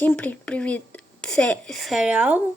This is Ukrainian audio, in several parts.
Всім привіт! Це серіал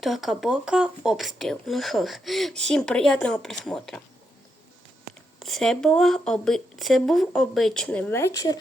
Тока Бока Обстріл. Ну що ж, всім приємного просмотру. Це, була оби... Це був обичний вечір,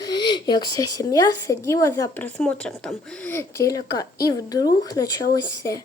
як вся сім'я сиділа за просмотром там телека, і вдруг почалося.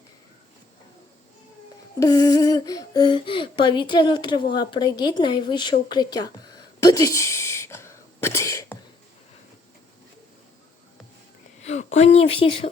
Повітряна тривога, пройдіть найвище укриття. Бдиш, бдиш. О, ні, всі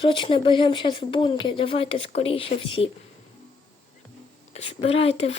срочно бежимо зараз в бункер. Давайте скоріше всі. Збирайте.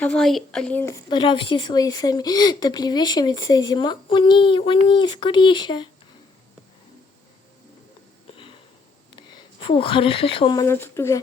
Давай, Алін, збирай всі свої самі теплі віші від цієї зима. О, ні, о, ні, скоріше. Фу, хорошо, що в мене тут вже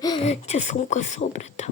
ця сумка собрата.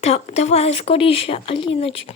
Так, давай скоріше, Аліноч.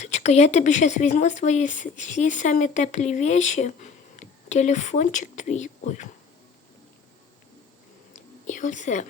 Сучка, я тобі зараз візьму свої с- всі самі теплі віші. Телефончик твій. Ой. І оце.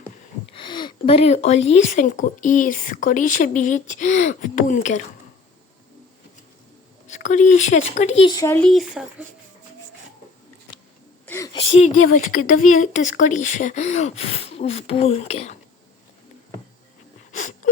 Бери Олісеньку і скоріше біжіть в бункер. Скоріше, скоріше, Аліса. Всі дівчатки, давайте скоріше в бункер.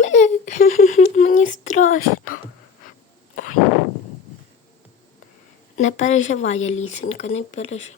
Мені страшно. Ой. Не переживай, Алісенька, не переживай.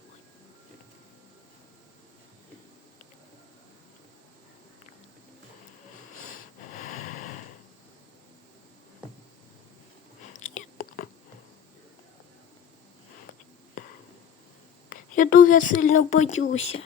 Я дуже сильно боюся.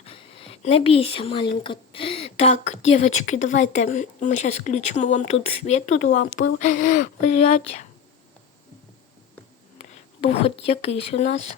Не бійся, маленька. Так, девочки, давайте ми зараз включимо вам тут світ, тут лампи лежать. Був хоч якийсь у нас.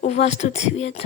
У вас тут світ.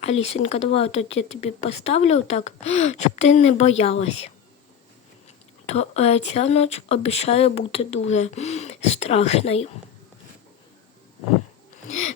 Алісенька, давай тут я тобі поставлю так, щоб ти не боялась. То е, ця ніч обіцяє бути дуже страшною.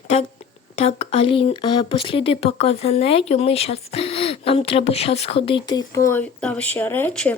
Так, так, Алін, е, посліди поки за нею. Ми щас, нам треба зараз сходити по наші речі.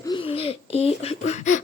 І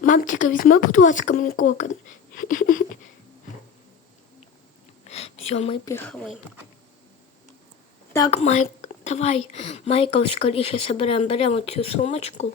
мамчика, візьми, будь ласка, мені кокон. Все, ми пішли. Так, Майк, давай, Майкл, скоріше соберемо, беремо цю сумочку.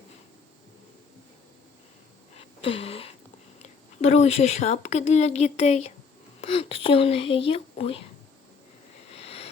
Беру ще шапки для дітей. Тут нього не є. Ой.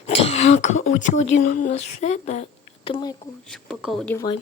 Так, оцю одіну на себе. Ти майку поки одівай.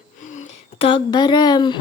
Так, беремо.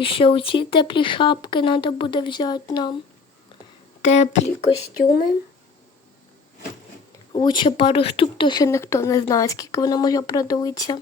І ще оці теплі шапки треба буде взяти нам. Теплі костюми. Лучше пару штук, то що ніхто не знає, скільки вона може продаватися.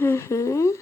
Угу.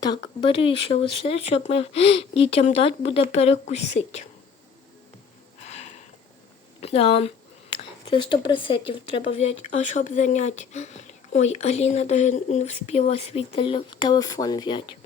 Так, бери ще усе, щоб ми дітям дати буде перекусити. Да, сто процентів треба взяти. А щоб зайняти? Ой, Аліна навіть не встигла свій телефон взяти.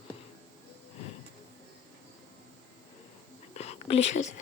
Глічай.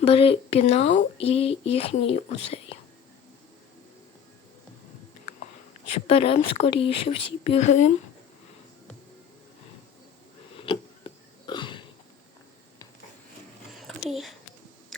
Бери пінал і їхній оцей. Беремо скоріше всі бігаємо.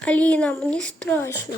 Аліна, мені страшно.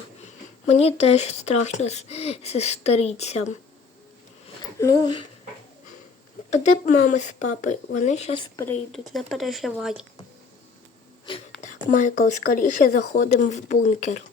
Мені теж страшно з сестрицям. Ну, а де б мама з папою? Вони зараз прийдуть, не переживай. Так, Майкл, скоріше заходимо в бункер.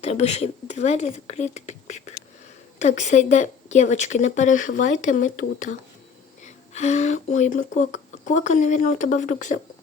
Треба ще двері закрити. Так, все йде, дівчатки, не переживайте, ми тут. Ой, ми кока. Кока, мабуть, у тебе в рюкзаку.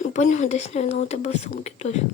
Ну, поняла, десь, мабуть, у тебе в сумці точно.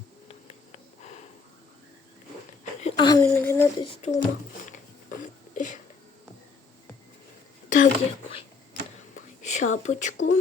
А, він не десь дома. Так, я ой. Шапочку.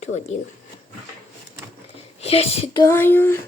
То один. Я сідаю.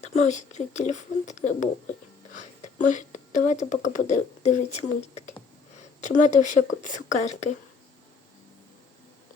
Та може твій телефон ти забув. Так, може, давайте поки подивитися мультики. Тримайте ще цукерки.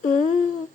М.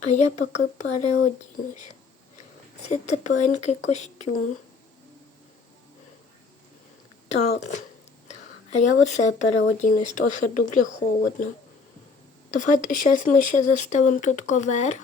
А я поки переодінусь. Це тепленький костюм. Так. А я оце переодінусь, тому що дуже холодно. Давайте зараз ми ще заставимо тут ковер.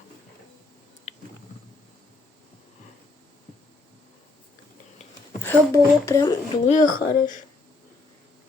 Щоб було прям дуже хорошо.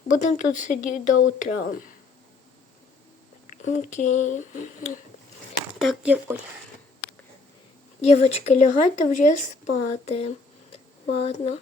Будемо тут сидіти до утра. Окей. Так, дів... Ой. Дівочки, лягайте вже спати. Ладно.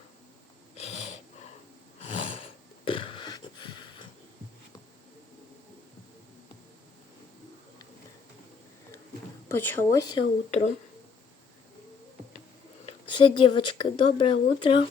Почалося утро. Все, дівчатки, добре утро.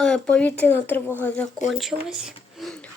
Е, Повітряна тривога закончилась.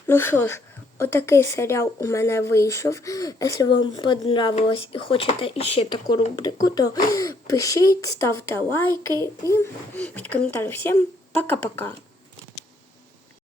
Ну що ж, отакий серіал у мене вийшов. Якщо вам понравилось і хочете іще таку рубрику, то пишіть, ставте лайки і під коментарі. Всім пока-пока.